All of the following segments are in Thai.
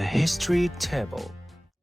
The History Table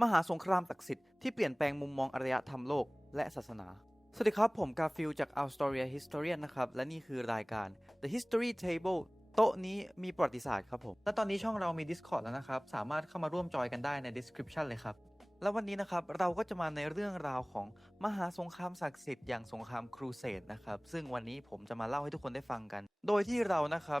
มหาสงครามศักดิ์สิทธิ์ที่เปลี่ยนแปลงมุมมองอารยธรรมโลกและศาสนา สวัสดีครับ ผมกาฟิลจาก o u Storia Historian นะครับ และนี่คือรายการ The History Table โต๊ะนี้มีประวัติศาสตร์ครับผม และตอนนี้ช่องเรามี Discord แล้วนะครับ สามารถเข้ามาร่วมจอยกันได้ใน description เลยครับ แล้ววันนี้นะครับ เราก็จะมาในเรื่องราวของมหาสงครามศักดิ์สิทธิ์อย่างสงครามครูเสดนะครับ ซึ่งวันนี้ผมจะมาเล่าให้ทุกคนได้ฟังกัน โดยที่เรานะครับ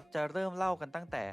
จะเริ่มเล่ากันตั้งแต่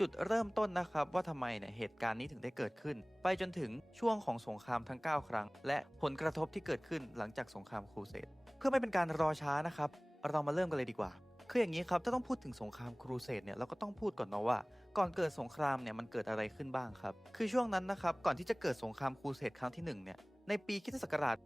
จุดเริ่มต้นนะครับว่าทำไมเนี่ยเหตุการณ์นี้ถึงได้เกิดขึ้น ไปจนถึงช่วงของสงครามทั้ง 9 ครั้ง และผลกระทบที่เกิดขึ้นหลังจากสงครามครูเสดเพื่อไม่เป็นการรอช้านะครับ เรามาเริ่มกันเลยดีกว่า คืออย่างนี้ครับถ้าต้องพูดถึงสงครามครูเสดเนี่ยเราก็ต้องพูดก่อนเนาะว่า ก่อนเกิดสงครามเนี่ยมันเกิดอะไรขึ้นบ้างครับคือช่วงนั้นนะครับก่อนที่จะเกิดสงครามครูเสดครั้งที่หนึ่งเนี่ยในปีคริสตศักราช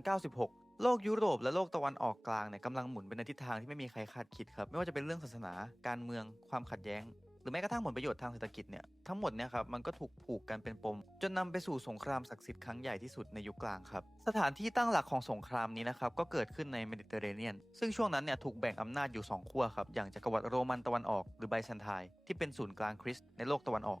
1096โลกยุโรปและโลกตะวันออกกลางเนี่ยกำลังหมุนไปในทิศทางที่ไม่มีใครคาดคิดครับ ไม่ว่าจะเป็นเรื่องศาสนา การเมือง ความขัดแย้ง รือแม้กระทั่งผลประโยชน์ทางเศรษฐกิจเนี่ยทั้งหมดเนี่ยครับมันก็ถูกผูกกันเป็นปม จนนำไปสู่สงครามศักดิ์สิทธิ์ครั้งใหญ่ที่สุดในยุคกลางครับ สถานที่ตั้งหลักของสงครามนี้นะครับก็เกิดขึ้นในเมดิเตอร์เรเนียน ซึ่งช่วงนั้นเนี่ยถูกแบ่งอำนาจอยู่สองขั้วครับอย่างจักรวรรดิโรมันตะวันออกหรือไบซันไทน์ที่เป็นศูนย์กลางคริสต์ในโลกตะวันออก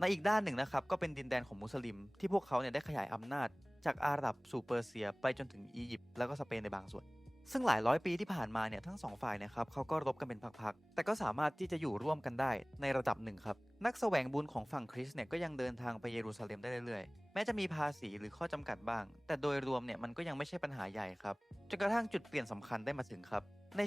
ในอีกด้านหนึ่งนะครับก็เป็นดินแดนของมุสลิม ที่พวกเขาเนี่ยได้ขยายอำนาจ จากอาหรับสู่เปอร์เซีย ไปจนถึงอียิปต์แล้วก็สเปนในบางส่วน ซึ่งหลายร้อยปีที่ผ่านมาเนี่ยทั้งสองฝ่ายนะครับเขาก็รบกันเป็นพักๆ แต่ก็สามารถที่จะอยู่ร่วมกันได้ในระดับหนึ่งครับ นักแสวงบุญของฝั่งคริสต์เนี่ยก็ยังเดินทางไปเยรูซาเล็มได้เรื่อยๆ แม้จะมีภาษีหรือข้อจำกัดบ้าง แต่โดยรวมเนี่ยมันก็ยังไม่ใช่ปัญหาใหญ่ครับ จนกระทั่งจุดเปลี่ยนสำคัญได้มาถึงครับ ใน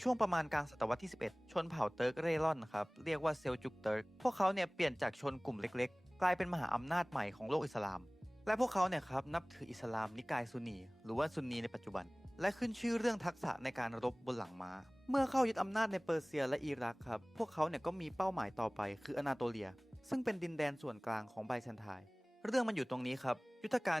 ช่วงประมาณกลางศตวรรษที่ 11 ชนเผ่าเติร์กเร่ร่อนครับเรียกว่าเซลจุกเติร์ก พวกเขาเนี่ยเปลี่ยนจากชนกลุ่มเล็กๆ กลายเป็นมหาอำนาจใหม่ของโลกอิสลาม และพวกเขาเนี่ยครับนับถืออิสลามนิกายซุนนีหรือว่าซุนนีในปัจจุบัน และขึ้นชื่อเรื่องทักษะในการรบบนหลังม้า เมื่อเข้ายึดอำนาจในเปอร์เซียและอิรักครับ พวกเขาเนี่ยก็มีเป้าหมายต่อไปคืออนาโตเลีย ซึ่งเป็นดินแดนส่วนกลางของไบแซนไทน์เรื่องมันอยู่ตรงนี้ครับ ยุทธการ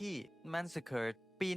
ที่แมนสเคิร์ปี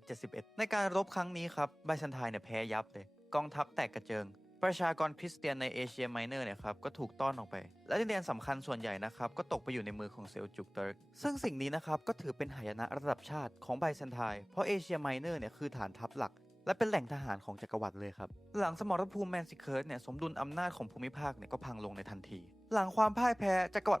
1071 ในการรบครั้งนี้ครับไบแซนไทน์เนี่ยแพ้ยับเลย กองทัพแตกกระเจิง ประชากรคริสเตียนในเอเชียไมเนอร์เนี่ยครับก็ถูกต้อนออกไป และดินแดนสำคัญส่วนใหญ่นะครับก็ตกไปอยู่ในมือของเซลจุกเติร์กซึ่งสิ่งนี้นะครับก็ถือเป็นหายนะระดับชาติของไบแซนไทน์เพราะเอเชียไมเนอร์เนี่ยคือฐานทัพหลัก และเป็นแหล่งทหารของจักรวรรดิเลยครับ หลังสมรภูมิแมนซิเคิร์ดเนี่ยสมดุลอำนาจของภูมิภาคเนี่ยก็พังลงในทันที หลังความพ่ายแพ้จักรวรร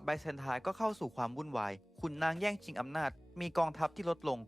ดิไบแซนไทน์ก็เข้าสู่ความวุ่นวายขุนนางแย่งชิงอำนาจ มีกองทัพที่ลดลง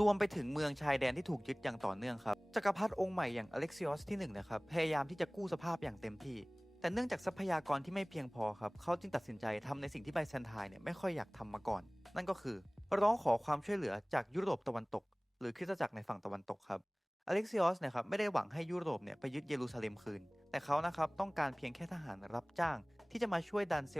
รวมไปถึงเมืองชายแดนที่ถูกยึดอย่างต่อเนื่องครับ จักรพรรดิองค์ใหม่อย่างอเล็กซิออสที่1นะครับพยายามที่จะกู้สภาพอย่างเต็มที่ แต่เนื่องจากทรัพยากรที่ไม่เพียงพอครับเขาจึงตัดสินใจทำในสิ่งที่ไบแซนไทน์เนี่ยไม่ค่อยอยากทำมาก่อน นั่นก็คือร้องขอความช่วยเหลือจากยุโรปตะวันตก หรือคริสตจักรในฝั่งตะวันตกครับอเล็กซิออสเนี่ยครับไม่ได้หวังให้ยุโรปเนี่ยไปยึดเยรูซาเล็มคืน แต่เขานะครับต้องการเพียงแค่ทหารรับจ้าง ที่จะมาช่วยดันเซ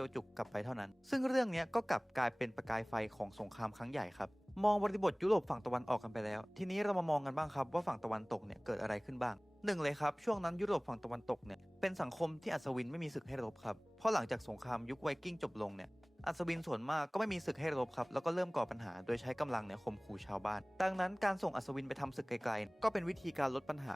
ลจุกกลับไปเท่านั้น ซึ่งเรื่องนี้ก็กลับกลายเป็นประกายไฟของสงครามครั้งใหญ่ครับ มองบริบทยุโรปฝั่งตะวันออกกันไปแล้ว ทีนี้เรามามองกันบ้างครับว่าฝั่งตะวันตกเนี่ยเกิดอะไรขึ้นบ้างหนึ่งเลยครับ ช่วงนั้นยุโรปฝั่งตะวันตกเนี่ยเป็นสังคมที่อัศวินไม่มีศึกให้รบครับเพราะหลังจากสงครามยุคไวกิ้งจบลงเนี่ย อัศวินส่วนมากก็ไม่มีศึกให้รบครับ แล้วก็เริ่มก่อปัญหาโดยใช้กำลังเนี่ยข่มขู่ชาวบ้าน ดังนั้นการส่งอัศวินไปทำศึกไกลๆ ก็เป็นวิธีการลดปัญหา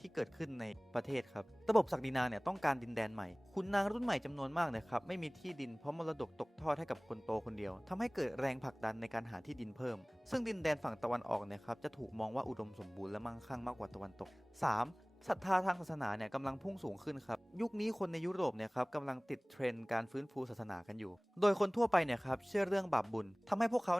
ที่เกิดขึ้นในประเทศครับ ระบบศักดินาเนี่ยต้องการดินแดนใหม่ คุณนางรุ่นใหม่จำนวนมากเนะครับไม่มีที่ดินเพราะมรดกตกทอดให้กับคนโตคนเดียวทำให้เกิดแรงผลักดันในการหาที่ดินเพิ่ม ซึ่งดินแดนฝั่งตะวันออกเนี่ยครับจะถูกมองว่าอุดมสมบูรณ์และมั่งคั่งมากกว่าตะวันตก 3. ศรัทธาทางศาสนาเนี่ยกำลังพุ่งสูงขึ้นครับ ยุคนี้คนในยุโรปเนี่ยครับกำลังติดเทรนด์การฟื้นฟูศาสนากันอยู่ โดยคนทั่วไปเนี่ยครับเชื่อเรื่องบาปบุญทำให้พวกเขา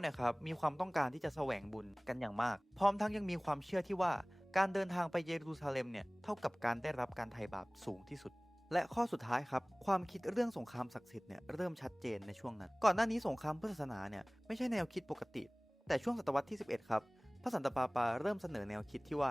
เนี่ยครับมีความต้องการที่จะแสวงบุญกันอย่างมาก พร้อมทั้งยังมีความเชื่อที่ว่าการเดินทางไปเยรูซาเล็มเนี่ยเท่ากับการได้รับการไถ่บาปสูงที่สุด และข้อสุดท้ายครับความคิดเรื่องสงครามศักดิ์สิทธิ์เนี่ยเริ่มชัดเจนในช่วงนั้น ก่อนหน้านี้สงครามเพื่อศาสนาเนี่ยไม่ใช่แนวคิดปกติ แต่ช่วงศตวรรษที่ 11 ครับพระสันตะปาปาเริ่มเสนอแนวคิดที่ว่า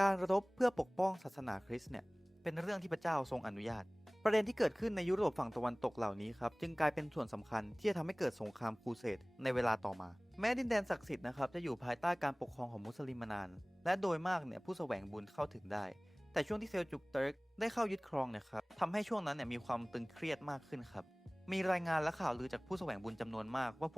การรบเพื่อปกป้องศาสนาคริสต์เนี่ยเป็นเรื่องที่พระเจ้าทรงอนุญาต ประเด็นที่เกิดขึ้นในยุโรปฝั่งตะวันตกเหล่านี้ครับจึงกลายเป็นส่วนสำคัญที่จะทำให้เกิดสงครามครูเสดในเวลาต่อมา แม้ดินแดนศักดิ์สิทธิ์นะครับจะอยู่ภายใต้การปกครองของมุสลิมมานาน และโดยมากเนี่ยผู้แสวงบุญเข้าถึงได้ แต่ช่วงที่เซลจุกเติร์กได้เข้ายึดครองเนี่ยครับทำให้ช่วงนั้นเนี่ยมีความตึงเครียดมากขึ้นครับมีรายงานและข่าวลือจากผู้แสวงบุญจำนวนมากว่าพ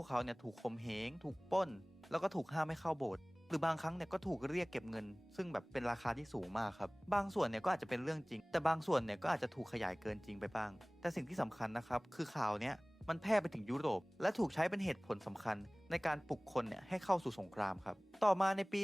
วกเขาเนี่ยถูกข่มเหงถูกป้น แล้วก็ถูกห้ามไม่เข้าโบสถ์ หรือบางครั้งเนี่ยก็ถูกเรียกเก็บเงิน ซึ่งแบบเป็นราคาที่สูงมากครับ บางส่วนเนี่ยก็อาจจะเป็นเรื่องจริง แต่บางส่วนเนี่ยก็อาจจะถูกขยายเกินจริงไปบ้าง แต่สิ่งที่สำคัญนะครับคือข่าวเนี้ยมันแพร่ไปถึงยุโรป และถูกใช้เป็นเหตุผลสำคัญ ในการปลุกคนเนี่ยให้เข้าสู่สงครามครับ ต่อมาในปี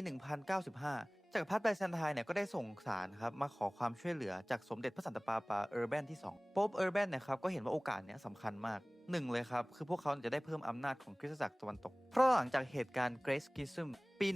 1095 จักรพรรดิไบแซนไทน์เนี่ยก็ได้ส่งสารครับมาขอความช่วยเหลือจากสมเด็จพระสันตะปาปาเออร์แบนที่ 2 โป๊ปเออร์แบนนะครับก็เห็นว่าโอกาสเนี้ยสำคัญมากหนึ่งเลยครับ คือพวกเขาจะได้เพิ่มอำนาจของคริสตจักรตะวันตก เพราะหลังจากเหตุการณ์เกรซกิซึมปี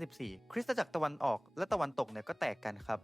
1054 คริสตจักรตะวันออกและตะวันตกเนี่ยก็แตกกันครับ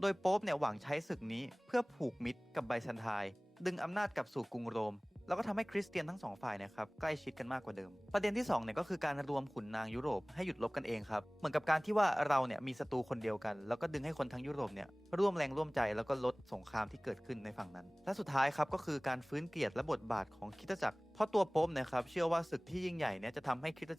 โดยโป๊ปเนี่ยหวังใช้ศึกนี้เพื่อผูกมิตรกับไบซันไทน์ดึงอำนาจกลับสู่กรุงโรม แล้วก็ทำให้คริสเตียนทั้งสองฝ่ายนะครับใกล้ชิดกันมากกว่าเดิม ประเด็นที่2เนี่ยก็คือการรวมขุนนางยุโรปให้หยุดรบกันเองครับเหมือนกับการที่ว่าเราเนี่ยมีศัตรูคนเดียวกัน แล้วก็ดึงให้คนทั้งยุโรปเนี่ยร่วมแรงร่วมใจแล้วก็ลดสงครามที่เกิดขึ้นในฝั่งนั้น และสุดท้ายครับก็คือการฟื้นเกียรติและบทบาทของคริสตจักรเพราะตัวป๊ปเนะครับเชื่อว่าศึกที่ยิ่งใหญ่เนี่ยจะทำให้คริสต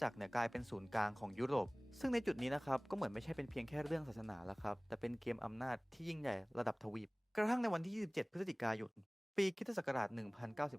จักรเนี่ยกลายเป็นศูนย์กลางของยุโรป ซึ่งในจุดนี้นะครับก็เหมือนไม่ใช่เป็นเพียงแค่เรื่องศาสนาแล้วครับแต่เป็นเกมอำนาจที่ยิ่งใหญ่ระดับทวีปกระทั่งในวันที่ 27 พฤศจิกายน ปีคริสตศักราช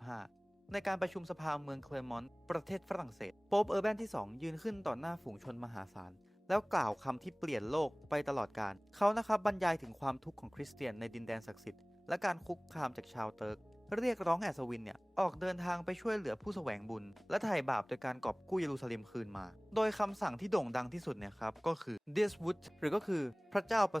1095 ในการประชุมสภาเมืองเคลมอนต์ประเทศฝรั่งเศส โป๊ปเออร์แบนที่ 2 ยืนขึ้นต่อหน้าฝูงชนมหาศาล แล้วกล่าวคำที่เปลี่ยนโลกไปตลอดกาลเขานะครับบรรยายถึงความทุกข์ของคริสเตียนในดินแดนศักดิ์สิทธิ์และการคุกคามจากชาวเติร์กเรียกร้องให้อัศวินเนี่ย ออกเดินทางไปช่วยเหลือผู้แสวงบุญ และไถ่บาปโดยการกอบกู้เยรูซาเล็มคืนมา โดยคำสั่งที่โด่งดังที่สุดเนี่ยครับ ก็คือ this would หรือก็คือพระเจ้าปร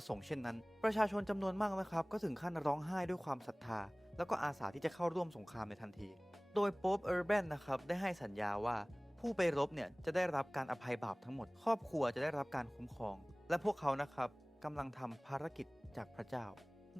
ะสงค์เช่นนั้น ประชาชนจำนวนมากนะครับ ก็ถึงขั้นร้องไห้ด้วยความศรัทธา แล้วก็อาสาที่จะเข้าร่วมสงครามในทันที โดยโป๊ปเออร์แบนนะครับได้ให้สัญญาว่าผู้ไปรบเนี่ยจะได้รับการอภัยบาปทั้งหมด ครอบครัวจะได้รับการคุ้มครอง และพวกเขานะครับกำลังทำภารกิจจากพระเจ้า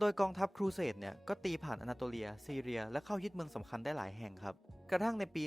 โดยกองทัพครูเสดเนี่ยก็ตีผ่านอนาโตเลีย ซีเรีย และเข้ายึดเมืองสำคัญได้หลายแห่งครับ กระทั่งในปี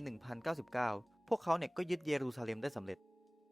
1099 พวกเขาเนี่ยก็ยึดเยรูซาเล็มได้สำเร็จ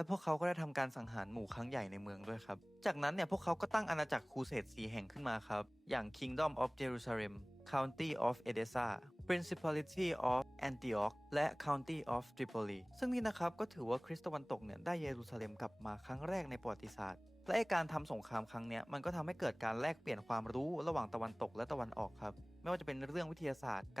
และพวกเขาก็ได้ทำการสังหารหมู่ครั้งใหญ่ในเมืองด้วยครับ จากนั้นเนี่ยพวกเขาก็ตั้งอาณาจักรครูเสดสีแห่งขึ้นมาครับ อย่าง Kingdom of Jerusalem County of Edessa Principality of Antioch และ County of Tripoli ซึ่งนี่นะครับก็ถือว่าคริสต์ตะวันตกเนี่ยได้เยรูซาเล็มกลับมาครั้งแรกในประวัติศาสตร์ และไอการทำสงครามครั้งนี้มันก็ทำให้เกิดการแลกเปลี่ยนความรู้ระหว่างตะวันตกและตะวันออกครับ ไม่ว่าจะเป็นเรื่องวิทยาศาสตร์ ก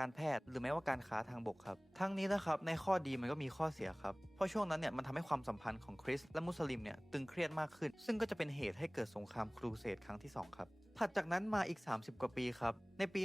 ารแพทย์ หรือแม้ว่าการค้าทางบกครับ ทั้งนี้นะครับในข้อดีมันก็มีข้อเสียครับ เพราะช่วงนั้นเนี่ยมันทำให้ความสัมพันธ์ของคริสต์และมุสลิมเนี่ยตึงเครียดมากขึ้น ซึ่งก็จะเป็นเหตุให้เกิดสงครามครูเสดครั้งที่สองครับ ถัดจากนั้นมาอีก 30 กว่าปีครับ ในปี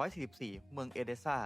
1144 เมืองเอเดซา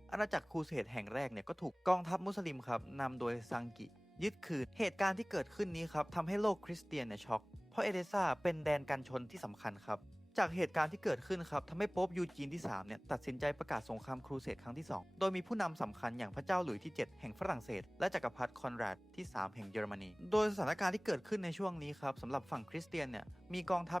อาณาจักรครูเสดแห่งแรกเนี่ยก็ถูกกองทัพมุสลิมครับนำโดยซังกิยึดคืน เหตุการณ์ที่เกิดขึ้นนี้ครับทำให้โลกคริสเตียนเนี่ยช็อก เพราะเอเดซ่าเป็นแดนกันชนที่สำคัญครับ จากเหตุการณ์ที่เกิดขึ้นครับทำให้โป๊ปยูจีนที่ 3 เนี่ย ตัดสินใจประกาศสงครามครูเสดครั้งที่ 2 โดยมีผู้นำสำคัญอย่างพระเจ้าหลุยที่ 7 แห่งฝรั่งเศส และจักรพรรดิคอนราดที่ 3 แห่งเยอรมนี โดยสถานการณ์ที่เกิดขึ้นในช่วงนี้ครับสำหรับฝั่งคริสเตียนเนี่ยมีกองทัพ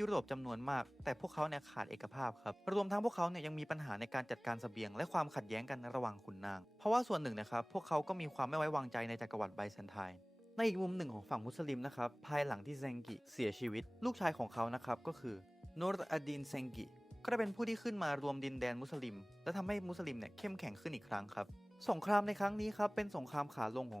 ยุโรปจำนวนมาก แต่พวกเขาเนี่ยขาดเอกภาพครับรวมทั้งพวกเขาเนี่ยยังมีปัญหาในการจัดการเสบียง และความขัดแย้งกันระหว่างขุนนาง เพราะว่าส่วนหนึ่งนะครับพวกเขาก็มีความไม่ไว้วางใจในจักรวรรดิไบแซนไทน์ ในอีกมุมหนึ่งของฝั่งมุสลิมนะครับภายหลังที่เซงกิเสียชีวิต ลูกชายของเขานะครับก็คือนูรอดีนเซงกิก็ได้เป็นผู้ที่ขึ้นมารวมดินแดนมุสลิม และทำให้มุสลิมเนี่ยเข้มแข็งขึ้นอีกครั้งครับสงครามในครั้งนี้ครับเป็นสงครามขาลงขอ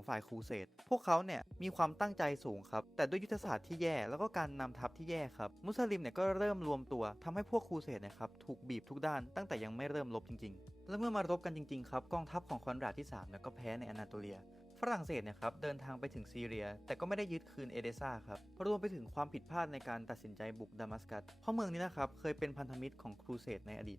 งฝ่ายครูเสดพวกเขาเนี่ยมีความตั้งใจสูงครับ แต่ด้วยยุทธศาสตร์ที่แย่แล้วก็การนำทัพที่แย่ครับ มุสลิมเนี่ยก็เริ่มรวมตัวทำให้พวกครูเสดนะครับถูกบีบทุกด้านตั้งแต่ยังไม่เริ่มรบจริง ๆ และเมื่อมารบกันจริงๆครับกองทัพของคอนราดที่3เนี่ยก็แพ้ในอนาโตเลีย ฝรั่งเศสเนี่ยครับเดินทางไปถึงซีเรีย แต่ก็ไม่ได้ยึดคืนเอเดซ่าครับรวมไปถึงความผิดพลาดในการตัดสินใจบุกดามัสกัสเพราะเมืองนี้นะครับเคยเป็นพันธมิตรของครูเสดในอดีต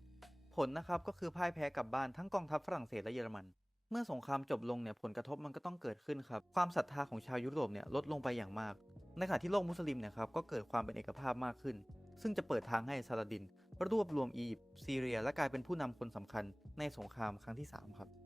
ผลนะครับก็คือพ่ายแพ้กลับบ้านทั้งกองทัพฝรั่งเศสและเยอรมันเมื่อสงครามจบลงเนี่ยผลกระทบมันก็ต้องเกิดขึ้นครับความศรัทธาของชาวยุโรปเนี่ยลดลงไปอย่างมาก ในขณะที่โลกมุสลิมเนี่ยครับก็เกิดความเป็นเอกภาพมากขึ้น ซึ่งจะเปิดทางให้ซาลาดินรวบรวมอียิปต์ซีเรีย และกลายเป็นผู้นำคนสำคัญในสงครามครั้งที่สามครับ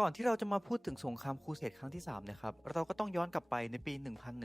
ก่อนที่เราจะมาพูดถึงสงครามครูเสดครั้งที่3นี่ยครับเราก็ต้องย้อนกลับไปในปี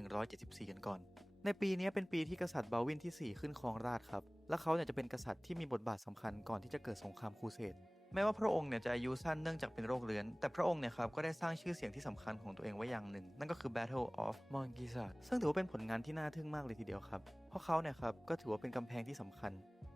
1174 กันก่อน ในปีนี้เป็นปีที่กษัตริย์บาวินที่ 4 ขึ้นครองราชครับและเขาเนี่ยจะเป็นกษัตริย์ที่มีบทบาทสำคัญก่อนที่จะเกิดสงครามครูเสดแม้ว่าพระองค์เนี่ยจะอายุสั้นเนื่องจากเป็นโรคเรื้อน แต่พระองค์เนี่ยครับก็ได้สร้างชื่อเสียงที่สำคัญของตัวเองไว้อย่างหนึ่ง นั่นก็คือ Battle of m o n g i s a ซึ่งถือว่าเป็นผลงานที่น่าทึ่งมากเลยทีเดียวครับ เพราะเขาเนี่ยครับก็ถือว่าเป็นกำแพงที่สำคัญ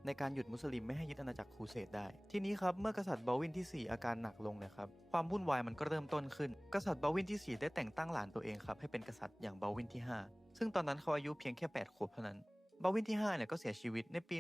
ในการหยุดมุสลิมไม่ให้ยึดอาณาจักรครูเสดได้ ทีนี้ครับเมื่อกษัตริย์บาวินที่ 4 อาการหนักลงนะครับความวุ่นวายมันก็เริ่มต้นขึ้น กษัตริย์บาวินที่ 4 ได้แต่งตั้งหลานตัวเองครับให้เป็นกษัตริย์อย่างบาวินที่ 5 ซึ่งตอนนั้นเขาอายุเพียงแค่ 8 ขวบเท่านั้นบาวินที่5เนี่ยก็เสียชีวิตในปี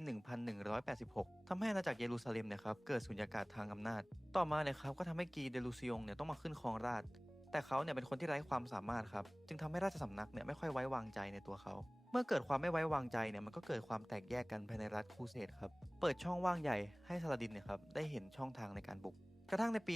1186ทำให้อาณาจักรเยรูซาเล็มนี่ยครับเกิดสุญญากาศทางอำนาจ ต่อมาเนี่ยครับก็ทำให้กีเดลูซิยงเนี่ยต้องมาขึ้นครองราชแต่เขาเนี่ยเป็นคนที่ไร้ความสามารถครับจึงทำให้ราชสำนักเนี่ยไม่ค่อยไว้วางใจในตัวเขา เมื่อเกิดความไม่ไว้วางใจเนี่ยมันก็เกิดความแตกแยกกันภายในรัฐคูเสดครับเปิดช่องว่างใหญ่ให้ซาลาดินเนี่ยครับได้เห็นช่องทางในการบุก กระทั่งในปี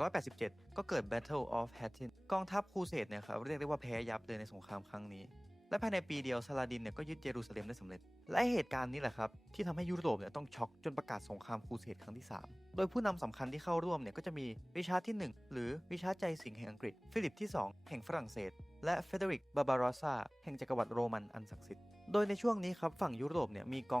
1187 ก็เกิด Battle of Hattin กองทัพคูเสดเนี่ยครับเรียกได้ว่าแพ้ยับเลยในสงครามครั้งนี้ และภายในปีเดียวซาลาดินเนี่ยก็ยึดเยรูซาเล็มได้สำเร็จ และเหตุการณ์นี้แหละครับที่ทำให้ยุโรปเนี่ยต้องช็อกจนประกาศสงครามคูเสดครั้งที่ 3 โดยผู้นำสำคัญที่เข้าร่วมเนี่ยก็จะมีริชาร์ดที่ 1 หรือริชาร์ดใจสิงห์แห่งอังกฤษฟิลิปที่ 2 แห่งฝรั่งเศส และเฟเดริก บาบารอซาแห่งจักรวรรดิโรมันอันศักดิ์สิทธิ์ โดยในช่วงนี้ครับฝั่งยุโรปเนี่ยมีกอ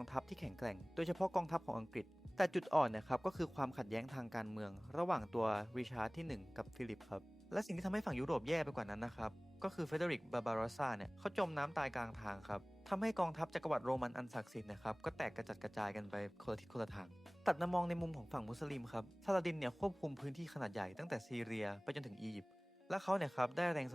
งทัพที่แข็งแกร่ง โดยเฉพาะกองทัพของอังกฤษ แต่จุดอ่อนเนะครับก็คือความขัดแย้งทางการเมือง ระหว่างตัวริชาร์ดที่ 1 กับฟิลิปครับ และสิ่งที่ทำให้ฝั่งยุโรปแย่ไปกว่านั้นนะครับ ก็คือเฟเดริก บาบารอซาเนี่ยเขาจมน้ำตายกลางทางครับทำให้กองทัพจักรวรรดิโรมันอันศักดิ์สิทธิ์นะครับก็แตกกระจัดกระจายกันไปคนละทิศคนละทาง ตัดมามองในมุมของฝั่งมุสลิมครับซาลาดินเนี่ยควบคุมพื้นที่ขนาดใหญ่ตั้งแต่ซีเรียไปจนถึงอียิปต์ และเขาเนี่ยครับได้แรงส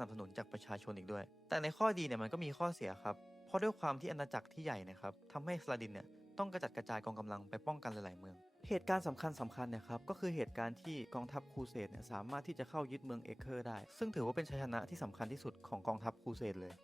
นับสนุนจากประชาชนอีกด้วย แต่ในข้อดีเนี่ยมันก็มีข้อเสียครับ เพราะด้วยความที่อาณาจักรที่ใหญ่นะครับทำให้ซาลาดินเนี่ยต้องกระจัดกระจายกองกำลังไปป้องกันหลาย ๆ เมือง เหตุการณ์สำคัญสำคัญเนี่ยครับก็คือเหตุการณ์ที่กองทัพครูเสดเนี่ยสามารถที่จะเข้ายึดเมืองเอเคอร์ได้ ซึ่งถือว่าเป็นชัยชนะที่สำคัญที่สุดของกองทัพครูเสดเลย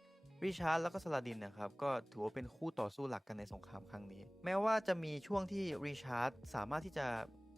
ริชาร์ดแล้วก็ซาลาดินนะครับก็ถือว่าเป็นคู่ต่อสู้หลักกันในสงครามครั้งนี้ แม้ว่าจะมีช่วงที่ริชาร์ดสามารถที่จะ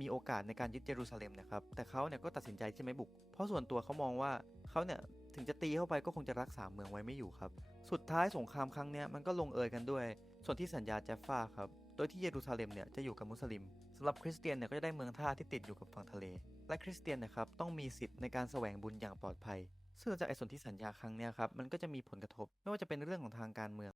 มีโอกาสในการยึดเยรูซาเล็มนะครับ แต่เขาเนี่ยก็ตัดสินใจที่จะไม่บุก เพราะส่วนตัวเขามองว่าเขาเนี่ยถึงจะตีเข้าไปก็คงจะรักษาเมืองไว้ไม่อยู่ครับ สุดท้ายสงครามครั้งเนี้ยมันก็ลงเอยกันด้วย ส่วนที่สัญญาเจฟฟ้าครับ โดยที่เยรูซาเล็มเนี่ยจะอยู่กับมุสลิมสำหรับคริสเตียนเนี่ยก็จะได้เมืองท่าที่ติดอยู่กับฝั่งทะเล และคริสเตียนนะครับต้องมีสิทธิ์ในการแสวงบุญอย่างปลอดภัยซึ่งจากไอ้สนธิสัญญาครั้งเนี้ยครับมันก็จะมีผลกระทบ ไม่ว่าจะเป็นเรื่องของทางการเมือง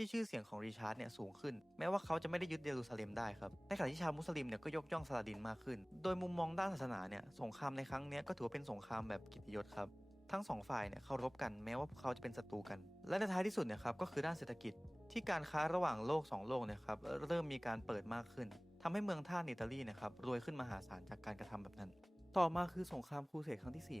ที่ชื่อเสียงของริชาร์ดเนี่ยสูงขึ้น แม้ว่าเขาจะไม่ได้ยึดเยรูซาเล็มได้ครับในขณะที่ชาวมุสลิมเนี่ยก็ยกย่องซาลาดินมากขึ้น โดยมุมมองด้านศาสนาเนี่ยสงครามในครั้งนี้ก็ถือว่าเป็นสงครามแบบกิติยศครับทั้งสองฝ่ายเนี่ยเคารพกันแม้ว่าพวกเขาจะเป็นศัตรูกัน และในท้ายที่สุดเนี่ยครับก็คือด้านเศรษฐกิจที่การค้าระหว่างโลกสองโลกเนี่ยครับเริ่มมีการเปิดมากขึ้นทำให้เมืองท่าอิตาลีนะครับรวยขึ้นมหาศาลจากการกระทำแบบนั้น ต่อมาคือสงครามครูเสดครั้งที่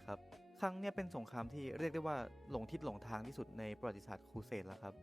4 ครับ ครั้งเนี้ยเป็นสงครามที่เรียกได้ว่าหลงทิศหลงทางที่สุดในประวัติศาสตร์ครูเสดแล้วครับ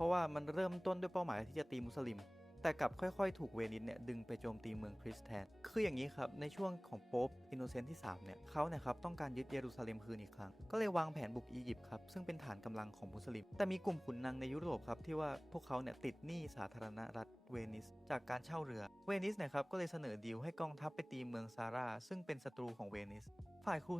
ราะว่ามันเริ่มต้นด้วยเป้าหมายที่จะตีมุสลิม แต่กลับค่อยๆ ถูกเวนิสเนี่ยดึงไปโจมตีเมืองคริสแทน คืออย่างนี้ครับ ในช่วงของโป๊ปอินโนเซนต์ที่ 3 เนี่ยเขาเนี่ยครับต้องการยึดเยรูซาเล็มคืนอีกครั้ง ก็เลยวางแผนบุกอียิปต์ครับ ซึ่งเป็นฐานกำลังของมุสลิม แต่มีกลุ่มขุนนางในยุโรปครับที่ว่าพวกเขาเนี่ยติดหนี้สาธารณรัฐเวนิสจากการเช่าเรือ เวนิสเนี่ยครับก็เลยเสนอดีลให้กองทัพไปตีเมืองซาร่าซึ่งเป็นศัตรูของเวนิส ฝ่ายครู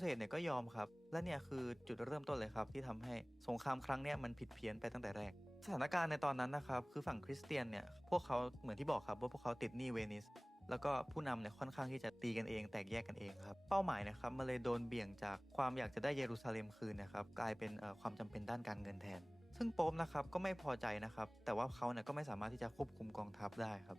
เสดเนี่ยก็ยอมครับ และเนี่ยคือจุดเริ่มต้นเลยครับที่ทำให้สงครามครั้งเนี้ยมันผิดเพี้ยนไปตั้งแต่แรก สถานการณ์ในตอนนั้นนะครับ คือฝั่งคริสเตียนเนี่ยพวกเขาเหมือนที่บอกครับว่าพวกเขาติดหนี้เวนิสแล้วก็ผู้นำเนี่ยค่อนข้างที่จะตีกันเองแตกแยกกันเองครับ เป้าหมายนะครับมันเลยโดนเบี่ยงจากความอยากจะได้เยรูซาเล็มคืนนะครับกลายเป็นความจำเป็นด้านการเงินแทน ซึ่งโป๊ปนะครับก็ไม่พอใจนะครับ แต่ว่าเขาเนี่ยก็ไม่สามารถที่จะควบคุมกองทัพได้ครับ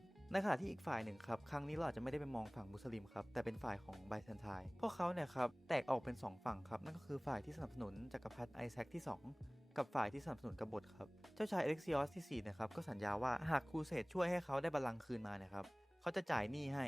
ในขณะที่อีกฝ่ายหนึ่งครับครั้งนี้เราอาจจะไม่ได้ไปมองฝั่งมุสลิมครับแต่เป็นฝ่ายของไบแซนไทน์พวกเขาเนี่ยครับแตกออกเป็น 2 ฝั่งครับนั่นก็คือฝ่ายที่สนับสนุนจักรพรรดิไอแซคที่ 2 กับฝ่ายที่สนับสนุนกบฏครับ เจ้าชายเอเล็กซิออสที่4นะครับก็สัญญาว่าหากครูเสดช่วยให้เขาได้บัลลังก์คืนมาเนี่ยครับเขาจะจ่ายหนี้ให้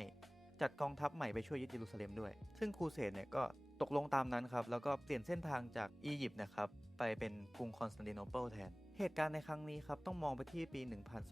จัดกองทัพใหม่ไปช่วยยึดเยรูซาเล็มด้วย ซึ่งครูเสดเนี่ยก็ตกลงตามนั้นครับแล้วก็เปลี่ยนเส้นทางจากอียิปต์นะครับไปเป็นกรุงคอนสแตนติโนเปิลแทนเหตุการณ์ในครั้งนี้ครับต้องมองไปที่ปี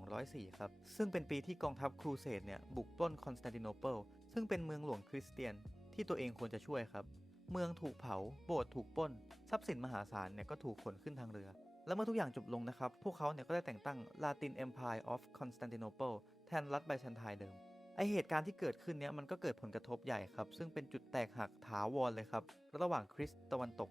1204 ครับ ซึ่งเป็นปีที่กองทัพครูเสดเนี่ยบุกปล้นคอนสแตนติโนเปิลซึ่งเป็นเมืองหลวงคริสเตียนที่ตัวเองควรจะช่วยครับ เมืองถูกเผา โบสถ์ถูกปล้น ทรัพย์สินมหาศาลเนี่ยก็ถูกขนขึ้นทางเรือ แล้วเมื่อทุกอย่างจบลงนะครับ พวกเขาเนี่ยก็ได้แต่งตั้ง Latin Empire of Constantinople แทนรัฐไบแซนไทน์เดิมไอเหตุการณ์ที่เกิดขึ้นเนี้ยมันก็เกิดผลกระทบใหญ่ครับ ซึ่งเป็นจุดแตกหักถาวรเลยครับ ระหว่างคริสต์ตะวันตก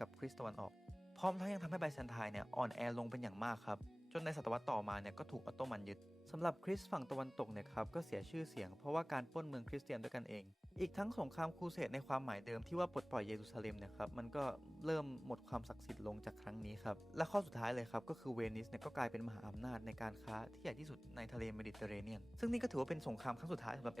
กับคริสต์ตะวันออก พร้อมทั้งยังทำให้ไบแซนไทน์เนี่ยอ่อนแอลงเป็นอย่างมากครับ จนในศตวรรษต่อมาเนี่ยก็ถูกออตโตมันยึด สำหรับคริสฝั่งตะวันตกเนี่ยครับก็เสียชื่อเสียงเพราะว่าการปล้นเมืองคริสเตียนด้วยกันเอง อีกทั้งสงครามครูเสดในความหมายเดิมที่ว่าปลดปล่อยเยรูซาเล็มเนี่ยครับมันก็เริ่มหมดความศักดิ์สิทธิ์ลงจากครั้งนี้ครับและข้อสุดท้ายเลยครับก็คือเวนิสเนี่ยก็กลายเป็นมหาอำนาจในการค้าที่ใหญ่ที่สุดในทะเลเมดิเตอร์เรเนียน ซึ่งนี่ก็ถือว่าเป็นสงครามครั้งสุดท้ายสำหรับเ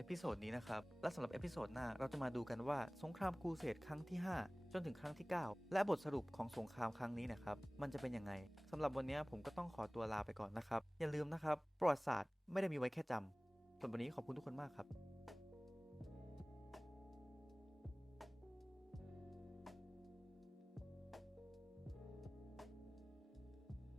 อพิโซดนี้นะครับและสำหรับเอพิโซดหน้าเราจะมาดูกันว่าสงครามครูเสดครั้งที่ 5จนถึงครั้งที่ 9 และบทสรุปของสงครามครั้งนี้นะครับ มันจะเป็นยังไงสำหรับวันนี้ผมก็ต้องขอตัวลาไปก่อนนะครับ อย่าลืมนะครับประวัติศาสตร์ไม่ได้มีไว้แค่จำส่วนวันนี้ขอบคุณทุกคนมากครับ